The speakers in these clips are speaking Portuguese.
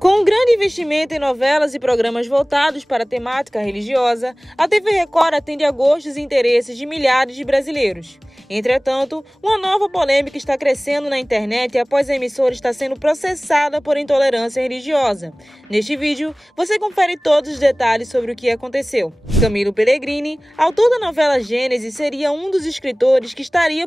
Com um grande investimento em novelas e programas voltados para a temática religiosa, a TV Record atende a gostos e interesses de milhares de brasileiros. Entretanto, uma nova polêmica está crescendo na internet após a emissora estar sendo processada por intolerância religiosa. Neste vídeo, você confere todos os detalhes sobre o que aconteceu. Camilo Pellegrini, autor da novela Gênesis, seria um dos escritores que estaria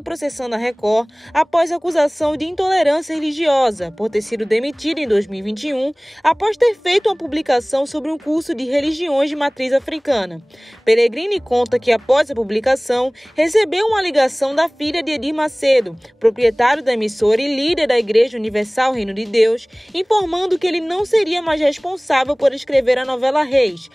processando a Record após a acusação de intolerância religiosa por ter sido demitido em 2021 após ter feito uma publicação sobre um curso de religiões de matriz africana. Pellegrini conta que após a publicação recebeu uma ligação da filha de Edir Macedo, proprietário da emissora e líder da Igreja Universal Reino de Deus, informando que ele não seria mais responsável por escrever a novela Reis,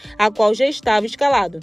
a qual já estava escalado.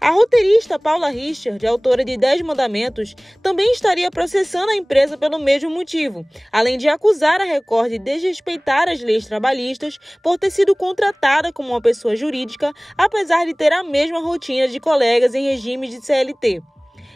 A roteirista Paula Richard, autora de Dez Mandamentos, também estaria processando a empresa pelo mesmo motivo, além de acusar a Record de desrespeitar as leis trabalhistas por ter sido contratada como uma pessoa jurídica, apesar de ter a mesma rotina de colegas em regime de CLT.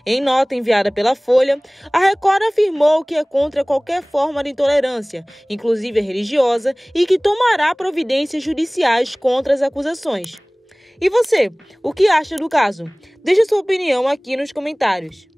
Em nota enviada pela Folha, a Record afirmou que é contra qualquer forma de intolerância, inclusive religiosa, e que tomará providências judiciais contra as acusações. E você, o que acha do caso? Deixe sua opinião aqui nos comentários.